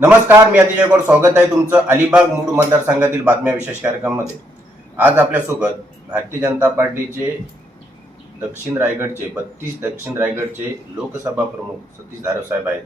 नमस्कार मी अतिजय गौड स्वागत आहे तुमचं अलिबाग मूड मतदारसंघातील बातम्या विशेष कार्यक्रमामध्ये. आज आपल्यासोबत भारतीय जनता पार्टीचे दक्षिण रायगडचे बत्तीस दक्षिण रायगडचे लोकसभा प्रमुख सतीश धारप साहेब आहेत.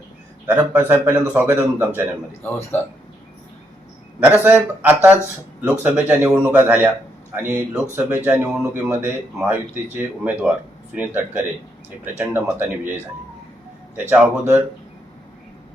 धारप साहेब पहिल्यांदा स्वागत आहे तुमचं आमच्या चॅनलमध्ये. नमस्कार. दादासाहेब आताच लोकसभेच्या निवडणुका झाल्या आणि लोकसभेच्या निवडणुकीमध्ये महायुतीचे उमेदवार सुनील तटकरे हे प्रचंड मताने विजयी झाले. त्याच्या अगोदर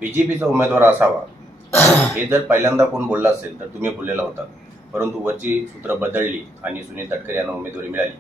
बी जे पीचा उमेदवार असावा हे जर पहिल्यांदा कोण बोललं असेल तर तुम्ही बोललेला होता. परंतु वरची सूत्र बदलली आणि सुनील तटकरे यांना उमेदवारी मिळाली.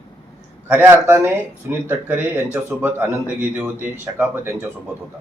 खऱ्या अर्थाने सुनील तटकरे यांच्यासोबत आनंद गीते होते शकाप त्यांच्यासोबत होता.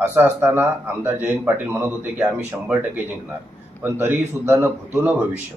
असं असताना आमदार जयंत पाटील म्हणत होते की आम्ही शंभर टक्के जिंकणार पण तरीही सुद्धा न भूतो न भविष्य.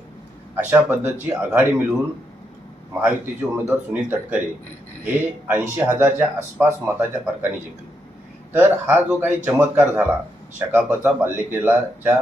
अशा पद्धतीची आघाडी मिळवून महायुतीचे उमेदवार सुनील तटकरे हे ऐंशी हजारच्या आसपास मताच्या फरकाने जिंकले. तर हा जो काही चमत्कार झाला शकापचा बाल्यकेलाच्या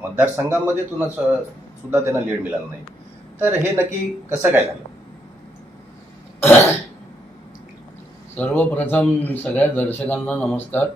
मतदारसंघामध्ये तुला सुद्धा त्यांना लीड मिळाला नाही. तर हे नक्की कसं काय झालं? सर्वप्रथम सगळ्या दर्शकांना नमस्कार.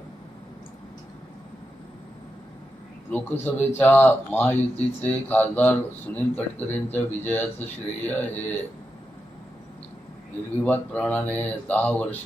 लोकसभेच्या महायुतीचे खासदार सुनील तटकरेंच्या विजयाचं श्रेय हे निर्विवादप्रमाणे दहा वर्ष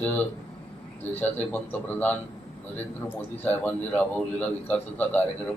देशाचे पंतप्रधान नरेंद्र मोदी साहेबांनी राबवलेला विकासाचा कार्यक्रम.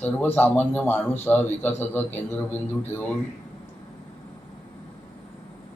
सर्वसामान्य माणूस हा विकासाचा केंद्रबिंदू ठेवून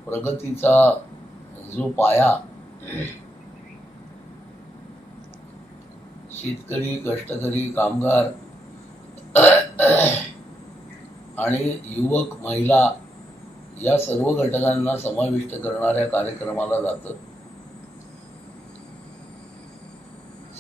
प्रगतीचा जो पाया शेतकरी कष्टकरी कामगार आणि युवक महिला या सर्व घटकांना समाविष्ट करणाऱ्या कार्यक्रमाला जातं.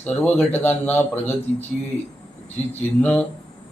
सर्व घटकांना प्रगतीची जी चिन्ह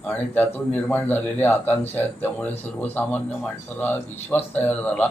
आणि त्यातून निर्माण झालेल्या आकांक्षा आहेत त्यामुळे सर्वसामान्य माणसाला विश्वास तयार झाला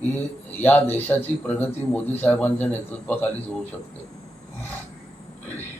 की या देशाची प्रगती मोदी साहेबांच्या नेतृत्वाखालीच होऊ शकते.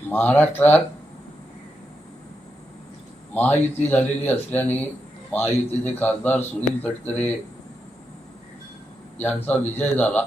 महाराष्ट्रात महायुती झालेली असल्याने महायुतीचे खासदार सुनील तटकरे यांचा विजय झाला.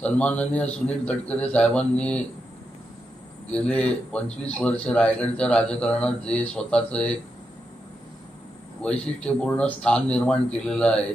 सन्माननीय सुनील तटकरे साहेबांनी गेले पंचवीस वर्ष रायगडच्या राजकारणात जे स्वतःचं एक वैशिष्ट्यपूर्ण स्थान निर्माण केलेलं आहे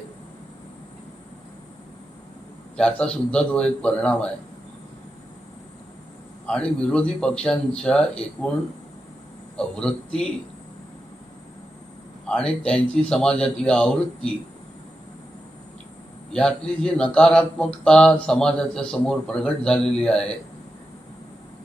त्याचा सुद्धा तो एक परिणाम आहे. आणि विरोधी पक्षांच्या एकूण वृत्ती आणि त्यांची समाजातली आवृत्ती यातली जी नकारात्मकता समाजाच्या समोर प्रगट झालेली आहे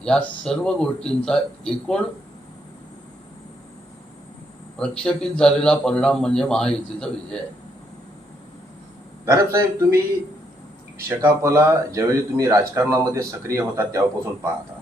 या सर्व गोष्टींचा एकूण प्रक्षेपित झालेला परिणाम म्हणजे महायुतीचा विजय आहे. साहेब तुम्ही शकापला ज्यावेळी तुम्ही राजकारणामध्ये सक्रिय होता तेव्हापासून पाहता.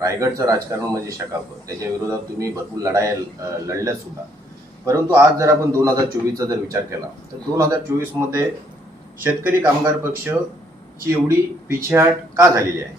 रायगडचं राजकारण म्हणजे शकाप. त्याच्या विरोधात तुम्ही भरपूर लढाया लढल्या सुद्धा. परंतु आज जर आपण दोन हजार चोवीसचा जर विचार केला तर दोन हजार चोवीसमध्ये शेतकरी कामगार पक्ष ची एवढी पिछेहाट का झालेली आहे?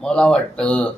मला वाटतं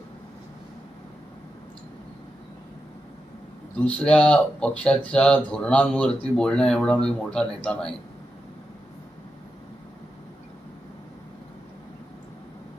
दुसऱ्या पक्षाच्या धोरणांवरती बोलण्या एवढा मी मोठा नेता नाही.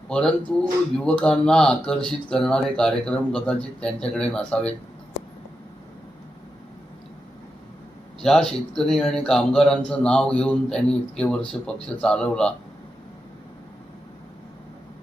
परंतु युवकांना आकर्षित करणारे कार्यक्रम कदाचित त्यांच्याकडे नसावेत. ज्या शेतकरी आणि कामगारांचं नाव घेऊन त्यांनी इतके वर्ष पक्ष चालवला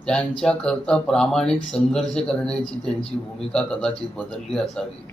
त्यांच्याकरता प्रामाणिक संघर्ष करण्याची त्यांची भूमिका कदाचित बदलली असावी.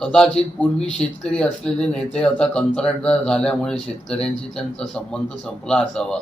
कदाचित पूर्वी शेतकरी असलेले नेते आता कंत्राटदार झाल्यामुळे शेतकऱ्यांशी त्यांचा संबंध संपला असावा.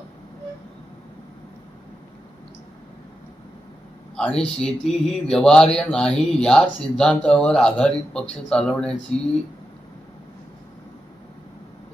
आणि शेती ही व्यवहार्य नाही या सिद्धांतावर आधारित पक्ष चालवण्याची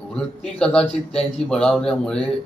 वृत्ती कदाचित त्यांची बळावल्यामुळे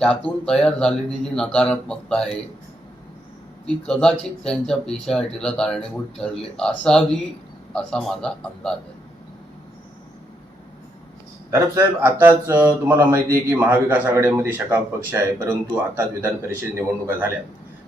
त्यातून तयार झालेली जी नकारात्मकता आहे ती कदाचित त्यांच्या पेशाटीला कारणीभूत ठरली असावी असा माझा अंदाज आहे. धारप साहेब आताच तुम्हाला माहिती आहे की महाविकास आघाडीमध्ये शकाप पक्ष आहे परंतु आताच विधान परिषद निवडणुका झाल्या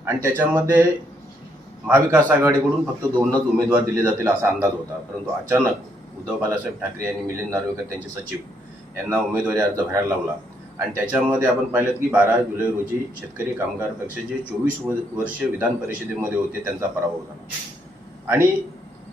आणि त्याच्यामध्ये महाविकास आघाडीकडून फक्त दोनच उमेदवार दिले जातील असा अंदाज होता. परंतु अचानक उद्धव बालासाहेब ठाकरे यांनी मिलिंद नार्वेकर त्यांचे सचिव यांना उमेदवारी अर्ज भरायला लावला. आणि त्याच्यामध्ये आपण पाहिलं की बारा जुलै रोजी शेतकरी कामगार पक्ष जे चोवीस वर्ष विधान परिषदेमध्ये होते त्यांचा पराभव झाला. आणि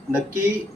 नक्की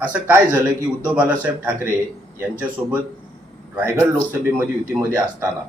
असं काय झालं की उद्धव बालासाहेब ठाकरे यांच्यासोबत रायगड लोकसभेमध्ये युतीमध्ये असताना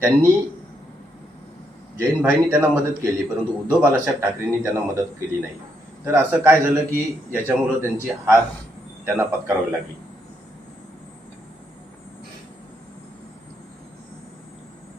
त्यांनी जैनभाईंनी त्यांना मदत केली परंतु उद्धव बाळासाहेब ठाकरेंनी त्यांना मदत केली नाही. तर असं काय झालं की याच्यामुळं त्यांची हार त्यांना पत्करावी लागली.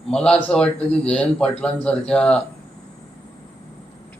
मला असं वाटतं की जयंत पाटलांसारख्या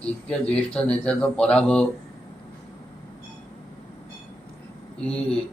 इतक्या ज्येष्ठ नेत्याचा पराभव ही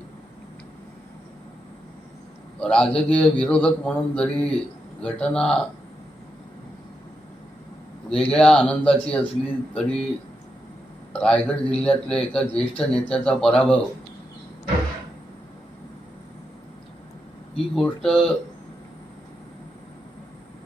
राजकीय विरोधक म्हणून जरी घटना वेगळ्या आनंदाची असली तरी रायगड जिल्ह्यातल्या एका ज्येष्ठ नेत्याचा पराभव. ही गोष्ट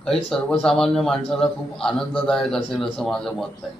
काही सर्वसामान्य माणसाला खूप आनंददायक असेल असं माझं मत आहे.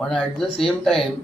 पण ॲट द सेम टाइम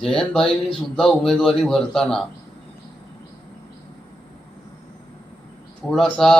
जयंतभाईंनी सुद्धा उमेदवारी भरताना थोडासा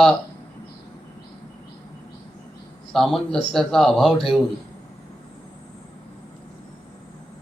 सामंजस्याचा अभाव ठेवून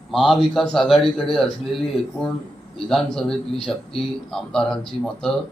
महाविकास आघाडीकडे असलेली एकूण विधानसभेतली शक्ती आमदारांची मतं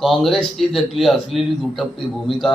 काँग्रेसची त्यातली असलेली दुटप्पी भूमिका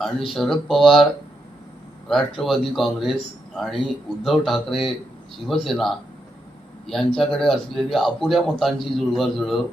आणि शरद पवार राष्ट्रवादी काँग्रेस आणि उद्धव ठाकरे शिवसेना यांच्याकडे असलेली अपुऱ्या मतांची जुळवाजुळव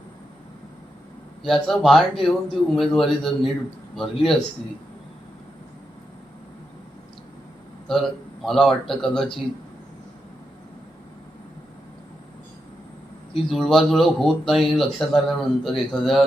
याचं भान ठेवून ती उमेदवारी जर नीट भरली असती तर मला वाटतं कदाचित ती जुळवाजुळव होत नाही लक्षात आल्यानंतर एखाद्या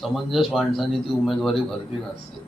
समंजस माणसाने ती उमेदवारी भरली नसते.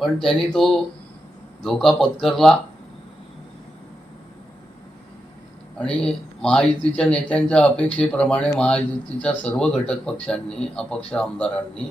पण त्यांनी तो धोका पत्करला. आणि महायुतीच्या नेत्यांच्या अपेक्षेप्रमाणे महायुतीच्या सर्व घटक पक्षांनी अपक्ष आमदारांनी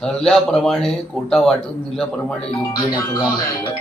ठरल्याप्रमाणे कोटा वाटून दिल्याप्रमाणे योग्य मतदान केलं.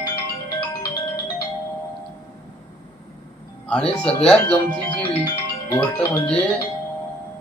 आणि सगळ्यात गमतीची गोष्ट म्हणजे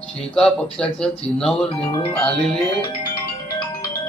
शेका पक्षाच्या चिन्हावर निवडून आलेले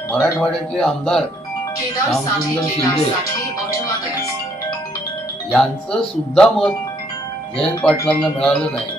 मराठवाड्यातले आमदार केदार साठे. केदार साठे यांचं सुद्धा मत जयंत पाटलांना मिळालं नाही.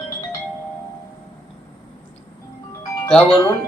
त्यावरून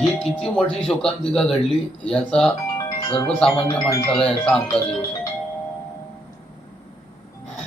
ही किती मोठी शोकांतिका घडली याचा सर्वसामान्य माणसाला याचा अंदाज येऊ शकतो.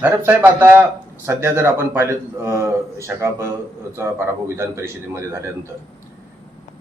नायब साहेब आता सध्या जर आपण पाहिलं शकापचा पराभव विधान परिषदेमध्ये झाल्यानंतर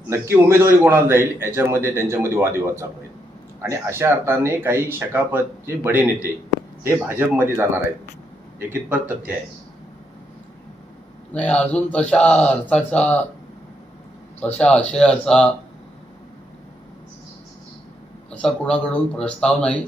नक्की उमेदवारी कोणाला जाईल याच्यामध्ये त्यांच्यामध्ये वादविवाद चालू आहेत आणि अशा अर्थाने काही शकापतचे बडे नेते हे भाजपमध्ये जाणार आहेत हे कितपत तथ्य आहे? नाही अजून तशा अर्थाचा तशा आशयाचा असा कुणाकडून प्रस्ताव नाही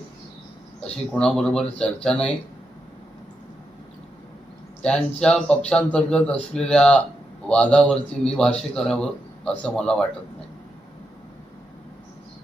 अशी कुणाबरोबर चर्चा नाही. त्यांच्या पक्षांतर्गत असलेल्या वादावरती मी भाष्य करावं. असं मला वाटत नाही.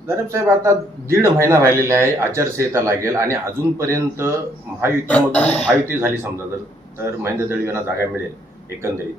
नायब साहेब आता दीड महिना राहिलेला आहे आचारसंहिता लागेल आणि अजूनपर्यंत महायुतीमधून महायुती झाली समजा जर तर महेंद्र दळवी यांना जागा मिळेल एकंदरीत.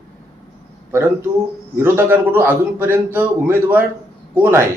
परंतु विरोधकांकडून अजूनपर्यंत उमेदवार कोण आहे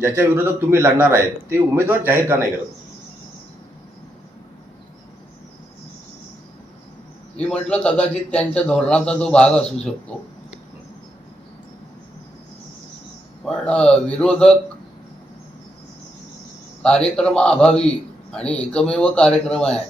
ज्याच्या विरोधात तुम्ही लढणार आहेत ते उमेदवार जाहीर का नाही करत? मी म्हटलं कदाचित त्यांच्या धोरणाचा तो भाग असू शकतो पण विरोधक कार्यक्रमाअभावी आणि एकमेव कार्यक्रम आहे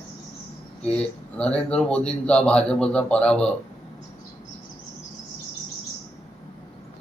की नरेंद्र मोदींचा भाजपचा पराभव.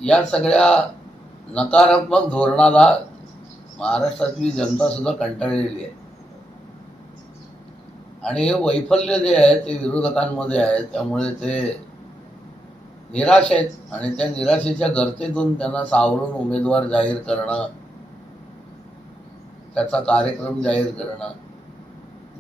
या सगळ्या नकारात्मक धोरणाला महाराष्ट्रातली जनता सुद्धा कंटाळलेली आहे. आणि हे वैफल्य जे आहे ते विरोधकांमध्ये आहे त्यामुळे ते निराश आहेत. आणि त्या निराशेच्या गर्तेतून त्यांना सावरून उमेदवार जाहीर करणं त्याचा कार्यक्रम जाहीर करणं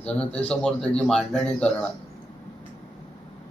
जनतेसमोर त्याची मांडणी करणं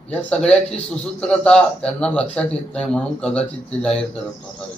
या सगळ्याची सुसूत्रता त्यांना लक्षात येत नाही म्हणून कदाचित ते जाहीर करत नसावे.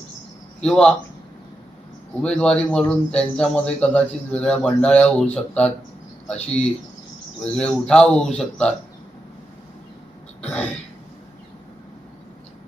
किंवा उमेदवारीवरून त्यांच्यामध्ये कदाचित वेगळ्या बंडाळ्या होऊ शकतात अशी वेगळे उठाव होऊ शकतात.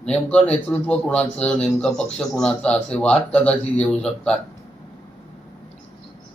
नेमकं नेतृत्व कुणाचं नेमका पक्ष कुणाचा असे वाद कदाचित येऊ शकतात.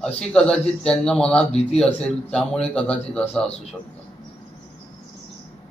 अशी कदाचित त्यांना मनात भीती असेल त्यामुळे कदाचित असं असू शकतं.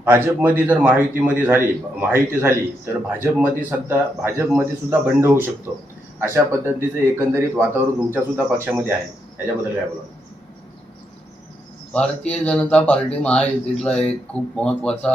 भाजपमध्ये जर महायुतीमध्ये झाली महायुती झाली तर भाजपमध्ये सध्या भाजपमध्ये सुद्धा बंड होऊ शकतो. अशा पद्धतीचं एकंदरीत वातावरण तुमच्या सुद्धा पक्षामध्ये आहे. याच्याबद्दल काय बोला भारतीय जनता पार्टी महायुतीतला एक खूप महत्त्वाचा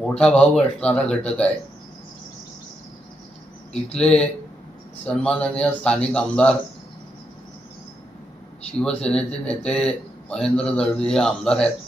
मोठा भाऊ असणारा घटक आहे. इथले सन्माननीय स्थानिक आमदार शिवसेनेचे नेते महेंद्र दळवी हे आमदार आहेत.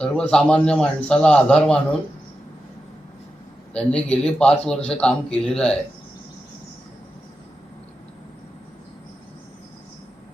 सर्वसामान्य माणसाला आधार मानून त्यांनी गेली पाच वर्ष काम केलेलं आहे.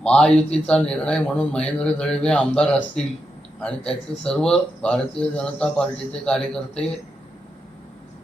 महायुतीचा निर्णय म्हणून महेंद्र दळवे आमदार असतील आणि त्याचे सर्व भारतीय जनता पार्टीचे कार्यकर्ते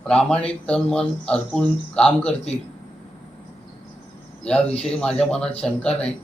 प्रामाणिक तन मन अर्पून काम करतील याविषयी माझ्या मनात शंका नाही.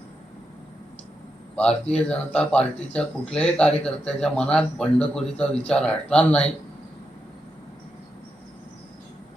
भारतीय जनता पार्टीच्या कुठल्याही कार्यकर्त्याच्या मनात बंडखोरीचा विचार असणार नाही.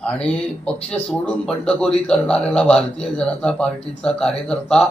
आणि पक्ष सोडून बंडखोरी करणाऱ्याला भारतीय जनता पार्टीचा कार्यकर्ता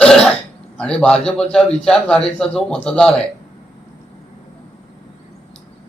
आणि भाजपच्या विचारधारेचा जो मतदार आहे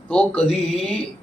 तो कधीही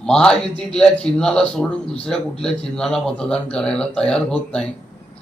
महायुतीतल्या चिन्हाला सोडून दुसऱ्या कुठल्या चिन्हाला मतदान करायला तयार होत नाही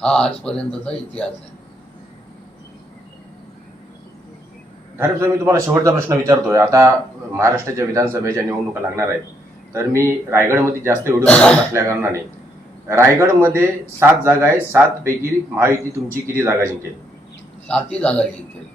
हा आजपर्यंतचा इतिहास आहे. धारप मी तुम्हाला शेवटचा प्रश्न विचारतोय. आता महाराष्ट्राच्या विधानसभेच्या निवडणुका लागणार आहेत. तर मी रायगडमध्ये जास्त व्हिडिओ असल्या कारणाने रायगडमध्ये सात जागा आहे सात पैकी महायुती तुमची किती जागा जिंकेल? साती जागा जिंकेल.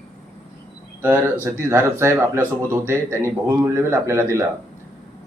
तर सतीश धारप साहेब आपल्यासोबत होते. त्यांनी बहुमूल्य वेळ आपल्याला दिला.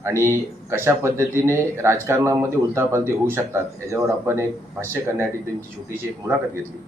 आणि कशा पद्धतीने राजकारणामध्ये उलतापालती होऊ शकतात याच्यावर आपण एक भाष्य करण्यासाठी त्यांची छोटीशी एक मुलाखत घेतली.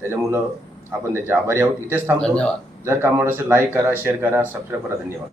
त्याच्यामुळं आपण त्यांचे आभारी आहोत. इथेच थांबतो. धन्यवाद. जर कामावर असेल लाईक करा शेअर करा सबस्क्राईब करा. धन्यवाद.